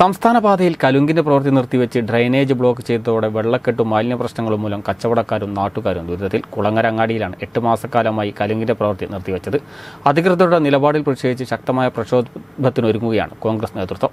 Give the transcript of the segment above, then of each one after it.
സംസ്ഥാന പാതയിൽ കലുങ്കിന്റെ പ്രവൃത്തി നിർത്തിവെച്ച് ഡ്രൈനേജ് ബ്ലോക്ക് ചെയ്തതോടെ വെള്ളക്കെട്ടും മാലിന്യ പ്രശ്നങ്ങളും മൂലം കച്ചവടക്കാരും നാട്ടുകാരും ദുരിതത്തിൽ കുളങ്ങരങ്ങാടിയിലാണ് എട്ട് മാസക്കാലമായി കലുങ്കിന്റെ പ്രവൃത്തി നിർത്തിവെച്ചത്. അധികൃതരുടെ നിലപാടിൽ പ്രതിഷേധിച്ച് ശക്തമായ പ്രക്ഷോഭത്തിനൊരുങ്ങുകയാണ് കോൺഗ്രസ് നേതൃത്വം.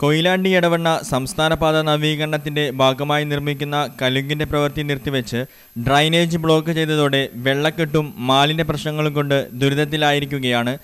കൊയിലാണ്ടി ഇടവണ്ണ സംസ്ഥാനപാത നവീകരണത്തിന്റെ ഭാഗമായി നിർമ്മിക്കുന്ന കലുങ്കിന്റെ പ്രവൃത്തി നിർത്തിവെച്ച് ഡ്രൈനേജ് ബ്ലോക്ക് ചെയ്തതോടെ വെള്ളക്കെട്ടും മാലിന്യ പ്രശ്നങ്ങളും കൊണ്ട് ദുരിതത്തിലായിരിക്കുകയാണ്.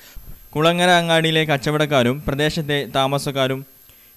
കുളങ്ങര അങ്ങാടിയിലെ കച്ചവടക്കാരും പ്രദേശത്തെ താമസക്കാരും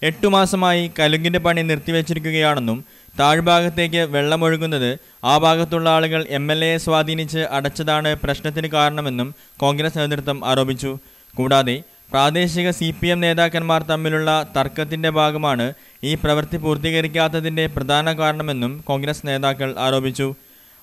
എട്ടു മാസമായി കലുങ്കിന്റെ പണി നിർത്തിവെച്ചിരിക്കുകയാണെന്നും താഴ്ഭാഗത്തേക്ക് വെള്ളമൊഴുകുന്നത് ആ ഭാഗത്തുള്ള ആളുകൾ എം എൽ എയെ സ്വാധീനിച്ച് അടച്ചതാണ് പ്രശ്നത്തിന് കാരണമെന്നും കോൺഗ്രസ് നേതൃത്വം ആരോപിച്ചു. കൂടാതെ പ്രാദേശിക സി പി എം നേതാക്കന്മാർ തമ്മിലുള്ള തർക്കത്തിന്റെ ഭാഗമാണ് ഈ പ്രവൃത്തി പൂർത്തീകരിക്കാത്തതിന്റെ പ്രധാന കാരണമെന്നും കോൺഗ്രസ് നേതാക്കൾ ആരോപിച്ചു.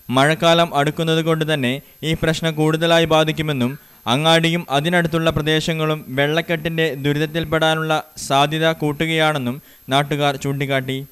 മഴക്കാലം അടുക്കുന്നതുകൊണ്ട് തന്നെ ഈ പ്രശ്നം കൂടുതലായി ബാധിക്കുമെന്നും അങ്ങാടിയും അതിനടുത്തുള്ള പ്രദേശങ്ങളും വെള്ളക്കെട്ടിന്റെ ദുരിതത്തിൽപ്പെടാനുള്ള സാധ്യത കൂട്ടുകയാണെന്നും നാട്ടുകാർ ചൂണ്ടിക്കാട്ടി.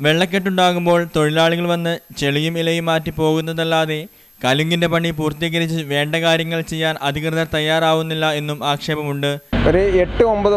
വെള്ളക്കെട്ടുണ്ടാകുമ്പോൾ തൊഴിലാളികൾ വന്ന് ചെളിയും ഇലയും മാറ്റി പോകുന്നതല്ലാതെ കലുങ്കിന്റെ പണി പൂർത്തീകരിച്ച് വേണ്ട കാര്യങ്ങൾ ചെയ്യാൻ അധികൃതർ തയ്യാറാവുന്നില്ല എന്നും ആക്ഷേപമുണ്ട്. ഒരു എട്ട് ഒമ്പത്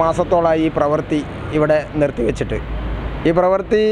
മാസത്തോളമായി ഈ പ്രവൃത്തി ഇവിടെ നിർത്തിവെച്ചിട്ട്. ഈ പ്രവൃത്തി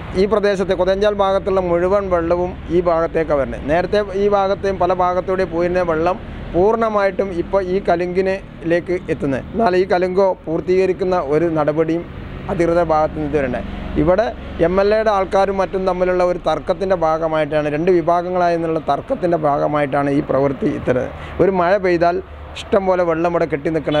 ഈ പ്രദേശത്തെ കൊതഞ്ചാൽ ഭാഗത്തുള്ള മുഴുവൻ വെള്ളവും ഈ ഭാഗത്തേക്കാണ് വരുന്നത് നേരത്തെ ഈ ഭാഗത്തെയും പല ഭാഗത്തൂടെ പോയിരുന്ന വെള്ളം പൂർണമായിട്ടും ഇപ്പോൾ ഈ കലുങ്കിനിലേക്ക് എത്തുന്നത് എന്നാൽ ഈ കലുങ്കോ പൂർത്തീകരിക്കുന്ന ഒരു നടപടിയും അധികൃതർ ഭാഗത്ത് നിന്ന് ഇതുവരെ ഇവിടെ എം എൽ എയുടെ ആൾക്കാരും മറ്റും തമ്മിലുള്ള ഒരു തർക്കത്തിന്റെ ഭാഗമായിട്ടാണ് രണ്ട് വിഭാഗങ്ങളായി എന്നുള്ള തർക്കത്തിന്റെ ഭാഗമായിട്ടാണ് ഈ പ്രവൃത്തി ഇത്തരം ഒരു മഴ പെയ്താൽ ഇഷ്ടം പോലെ വെള്ളം ഇവിടെ കെട്ടി നിൽക്കുന്ന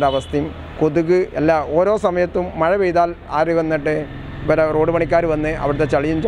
ഒരവസ്ഥയും കൊതുക് എല്ലാ ഓരോ സമയത്തും മഴ പെയ്താൽ ആര് വന്നിട്ട് ഇവരെ റോഡ് പണിക്കാർ വന്ന് അവിടുത്തെ ചളിയും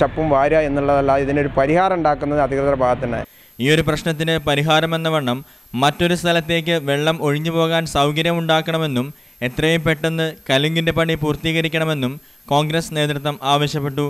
ചപ്പും വാരുക എന്നുള്ളതല്ല ഇതിനൊരു പരിഹാരം ഉണ്ടാക്കുന്നത് അധികൃതരുടെ ഭാഗത്ത് തന്നെ. ഈ ഒരു പ്രശ്നത്തിന് പരിഹാരമെന്ന വണ്ണം മറ്റൊരു സ്ഥലത്തേക്ക് വെള്ളം ഒഴിഞ്ഞു പോകാൻ സൗകര്യമുണ്ടാക്കണമെന്നും എത്രയും പെട്ടെന്ന് കലുങ്കിന്റെ പണി പൂർത്തീകരിക്കണമെന്നും കോൺഗ്രസ് നേതൃത്വം ആവശ്യപ്പെട്ടു.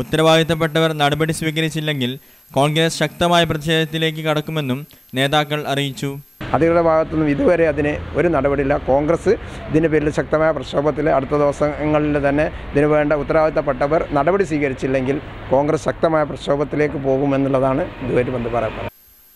ഉത്തരവാദിത്തപ്പെട്ടവർ നടപടി സ്വീകരിച്ചില്ലെങ്കിൽ കോൺഗ്രസ് ശക്തമായ പ്രതിഷേധത്തിലേക്ക് കടക്കുമെന്നും നേതാക്കൾ അറിയിച്ചു. അധികൃത ഭാഗത്തുനിന്നും ഇതുവരെ അതിന് ഒരു നടപടിയില്ല. കോൺഗ്രസ് ഇതിന്റെ പേരിൽ ശക്തമായ പ്രക്ഷോഭത്തിൽ അടുത്ത ദിവസങ്ങളിൽ തന്നെ ഇതിന് വേണ്ട ഉത്തരവാദിത്തപ്പെട്ടവർ നടപടി സ്വീകരിച്ചില്ലെങ്കിൽ കോൺഗ്രസ് ശക്തമായ പ്രക്ഷോഭത്തിലേക്ക് പോകുമെന്നുള്ളതാണ് ഇതുവരെ ബന്ധപ്പെട്ട പറയുന്നത്.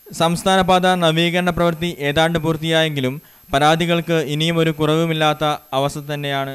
സംസ്ഥാനപാത നവീകരണ പ്രവൃത്തി ഏതാണ്ട് പൂർത്തിയായെങ്കിലും പരാതികൾക്ക് ഇനിയും ഒരു കുറവുമില്ലാത്ത അവസ്ഥ തന്നെയാണ്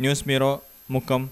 ന്യൂസ് ബ്യൂറോ മുക്കം.